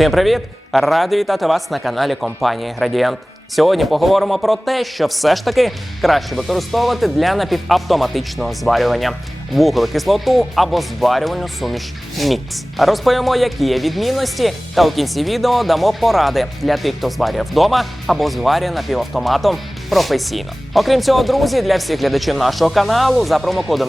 Всім привіт! Радий вітати вас на каналі компанії Градієнт. Сьогодні поговоримо про те, що все ж таки краще використовувати для напівавтоматичного зварювання вуглекислоту або зварювальну суміш мікс. Розповімо, які є відмінності, та у кінці відео дамо поради для тих, хто зварює вдома або зварює напівавтоматом професійно. Окрім цього, друзі, для всіх глядачів нашого каналу за промокодом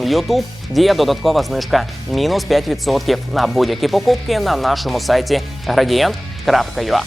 YouTube діє додаткова знижка мінус 5% на будь-які покупки на нашому сайті gradient.ua.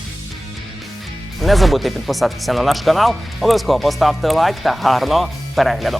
Не забудьте підписатися на наш канал, обов'язково поставте лайк та гарного перегляду.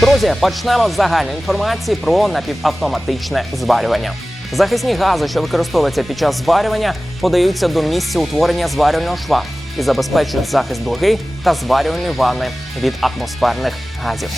Друзі, почнемо з загальної інформації про напівавтоматичне зварювання. Захисні гази, що використовуються під час зварювання, подаються до місця утворення зварювального шва і забезпечують захист дуги та зварювальної ванни від атмосферних газів.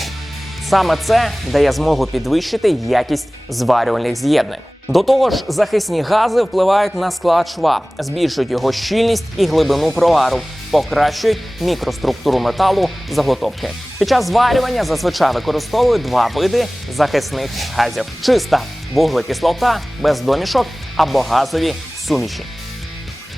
Саме це дає змогу підвищити якість зварювальних з'єднань. До того ж, захисні гази впливають на склад шва, збільшують його щільність і глибину провару, покращують мікроструктуру металу заготовки. Під час зварювання зазвичай використовують два види захисних газів: чиста вуглекислота без домішок або газові суміші.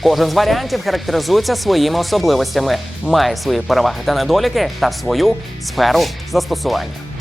Кожен з варіантів характеризується своїми особливостями, має свої переваги та недоліки та свою сферу застосування.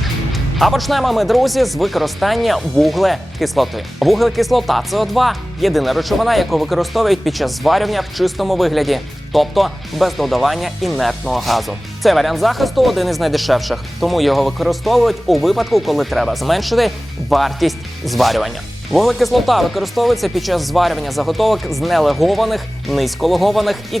А почнемо ми, друзі, з використання вуглекислоти. Вуглекислота СО2 – єдина речовина, яку використовують під час зварювання в чистому вигляді, тобто без додавання інертного газу. Цей варіант захисту один із найдешевших, тому його використовують у випадку, коли треба зменшити вартість зварювання. Вуглекислота використовується під час зварювання заготовок з нелегованих, низьколегованих і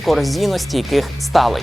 корозійностійких сталей.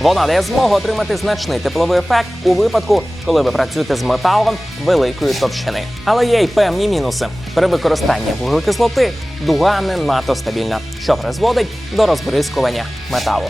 Вона дає змогу отримати значний тепловий ефект у випадку, коли ви працюєте з металом великої товщини. Але є й певні мінуси. При використанні вуглекислоти дуга не надто стабільна, що призводить до розбризкування металу.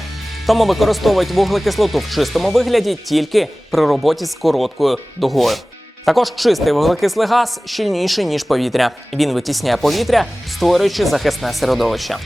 Тому використовують вуглекислоту в чистому вигляді тільки при роботі з короткою дугою. Також чистий вуглекислий газ щільніший ніж повітря. Він витісняє повітря, створюючи захисне середовище.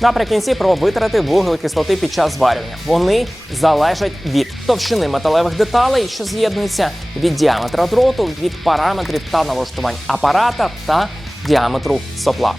Наприкінці про витрати вуглекислоти під час зварювання. Вони залежать від товщини металевих деталей, що з'єднуються, від діаметра дроту, від параметрів та налаштувань апарата та діаметру сопла.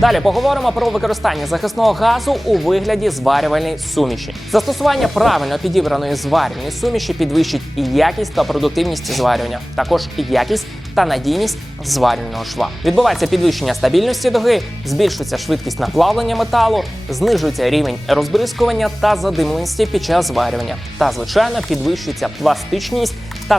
Далі поговоримо про використання захисного газу у вигляді зварювальної суміші. Застосування правильно підібраної зварювальної суміші підвищить і якість та продуктивність зварювання, також і якість та надійність зварювального шва. Відбувається підвищення стабільності дуги, збільшується швидкість наплавлення металу, знижується рівень розбризкування та задимленості під час зварювання. Та, звичайно, підвищується пластичність та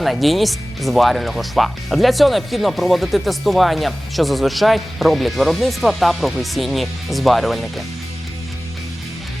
надійність зварювального шва. Для цього необхідно проводити тестування, що зазвичай роблять виробництва та професійні зварювальники.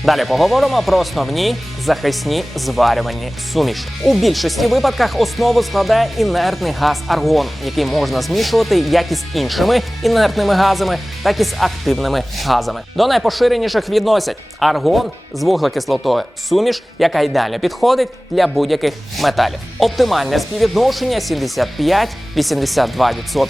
Далі поговоримо про основні захисні зварювальні суміші. У більшості випадках основу складає інертний газ аргон, який можна змішувати як із іншими інертними газами, так і з активними газами. До найпоширеніших відносять аргон з вуглекислотою, суміш, яка ідеально підходить для будь-яких металів. Оптимальне співвідношення 75-82%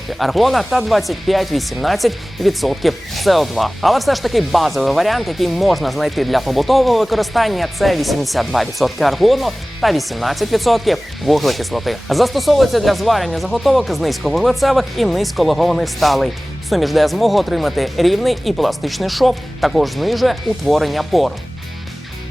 аргона та 25-18% СО2. Але все ж таки базовий варіант, який можна знайти для побутового використання, це 82% аргону та 18% вуглекислоти. Застосовується для зварення заготовок з низьковуглецевих і низькологованих сталей. Суміш дає змогу отримати рівний і пластичний шов, також знижує утворення пор.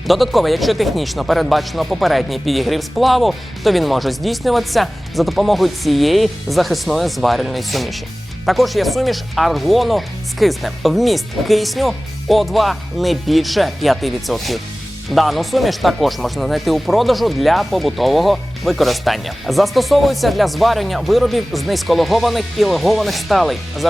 Додатково, якщо технічно передбачено попередній підігрів сплаву, то він може здійснюватися за допомогою цієї захисної зварювальної суміші. Також є суміш аргону з киснем. Вміст кисню О2 не більше 5%. Дану суміш також можна знайти у продажу для побутового використання. Застосовується для зварювання виробів з низькологованих і легованих сталей. За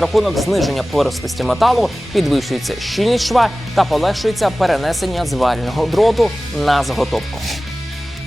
рахунок зниження пористості металу підвищується щільність шва та полегшується перенесення зварювального дроту на заготовку.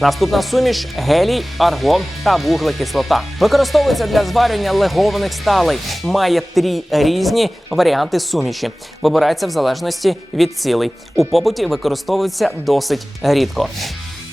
Наступна суміш гелій, аргон та вуглекислота. Використовується для зварювання легованих сталей. Має три різні варіанти суміші. Вибирається в залежності від цілей. У побуті використовується досить рідко.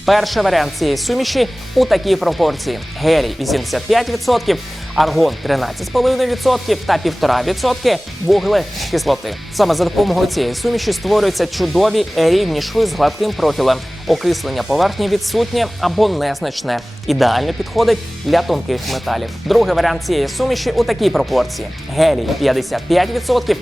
Перший варіант цієї суміші у такій пропорції: гелій 85%, аргон 13,5% та 1,5% вуглекислоти. Саме за допомогою цієї суміші створюються чудові рівні шви з гладким профілем. Окислення поверхні відсутнє або незначне. Ідеально підходить для тонких металів. Другий варіант цієї суміші у такій пропорції: гелій 55%,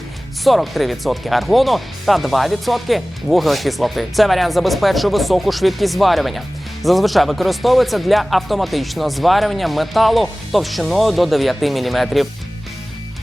43% аргону та 2% вуглекислоти. Цей варіант забезпечує високу швидкість зварювання. Зазвичай використовується для автоматичного зварювання металу товщиною до 9 мм.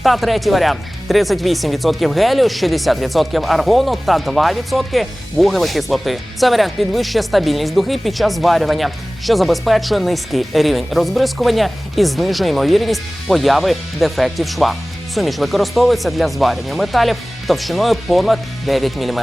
Та третій варіант: 38% гелію, 60% аргону та 2% вуглекислоти. Це варіант підвищує стабільність дуги під час зварювання, що забезпечує низький рівень розбризкування і знижує ймовірність появи дефектів шва. Суміш використовується для зварювання металів товщиною понад 9 мм.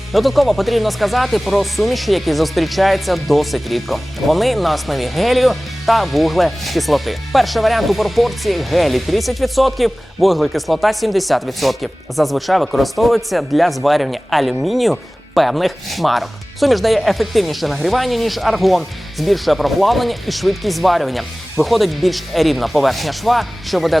Додатково потрібно сказати про суміші, які зустрічаються досить рідко. Вони на основі гелію та вуглекислоти. Перший варіант у пропорції гелій 30%, вуглекислота 70%. Зазвичай використовується для зварювання алюмінію певних марок. Суміш дає ефективніше нагрівання, ніж аргон, збільшує проплавлення і швидкість зварювання. Виходить більш рівна поверхня шва, що веде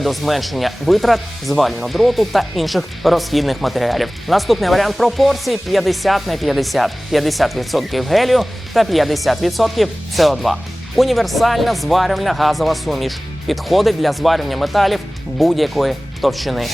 до зменшення витрат, звального дроту та інших розхідних матеріалів. Наступний варіант пропорцій 50 на 50. 50% гелію та 50% СО2. Універсальна зварювальна газова суміш підходить для зварювання металів будь-якої товщини.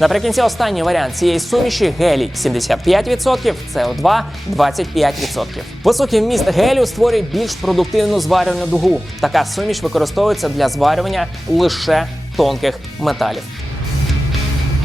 Наприкінці останній варіант цієї суміші гелій 75%, СО2 25%. Високий вміст гелію створює більш продуктивну зварювальну дугу. Така суміш використовується для зварювання лише тонких металів.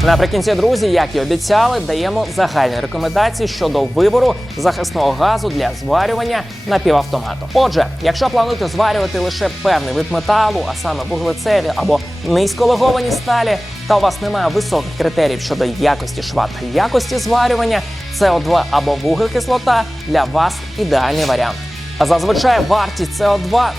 Наприкінці, друзі, як і обіцяли, даємо загальні рекомендації щодо вибору захисного газу для зварювання напівавтомату. Отже, якщо плануєте зварювати лише певний вид металу, а саме вуглецеві або низьколеговані сталі, та у вас немає високих критеріїв щодо якості шва та якості зварювання, СО2 або вуглекислота для вас ідеальний варіант. А зазвичай вартість СО2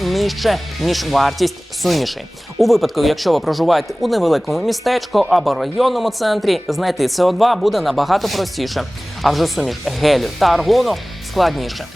нижче, ніж вартість суміші. У випадку, якщо ви проживаєте у невеликому містечку або районному центрі, знайти СО2 буде набагато простіше, а вже суміш гелю та аргону складніше.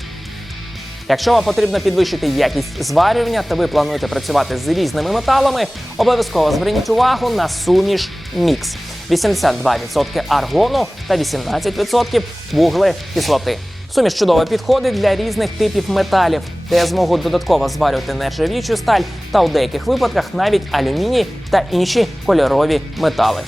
Якщо вам потрібно підвищити якість зварювання та ви плануєте працювати з різними металами, обов'язково зверніть увагу на суміш мікс. 82% аргону та 18% вуглекислоти. Суміш чудово підходить для різних типів металів, де змогу додатково зварювати нержавічу сталь та у деяких випадках навіть алюміній та інші кольорові метали.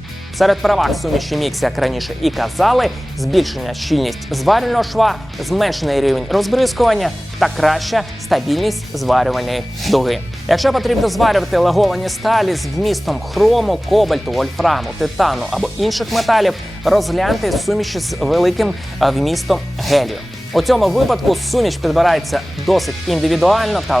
Серед переваг суміші мікс, як раніше і казали, збільшення щільність зварювального шва, зменшений рівень розбризкування та краща стабільність зварювальної дуги. Якщо потрібно зварювати леговані сталі з вмістом хрому, кобальту, вольфраму, титану або інших металів, розгляньте суміші з великим е, вмістом гелію. У цьому випадку суміш підбирається досить індивідуально та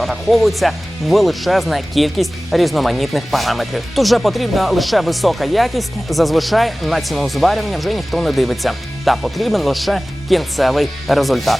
враховується величезна кількість різноманітних параметрів. Тут же потрібна лише висока якість. Зазвичай на ціну зварювання вже ніхто не дивиться, та потрібен лише кінцевий результат.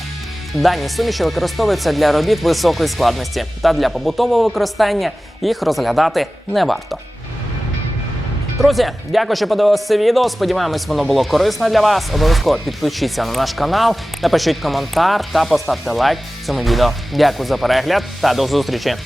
Дані суміші використовуються для робіт високої складності, та для побутового використання їх розглядати не варто. Друзі, дякую, що подивилися це відео. Сподіваємось, воно було корисно для вас. Обов'язково підпишіться на наш канал, напишіть коментар та поставте лайк цьому відео. Дякую за перегляд та до зустрічі.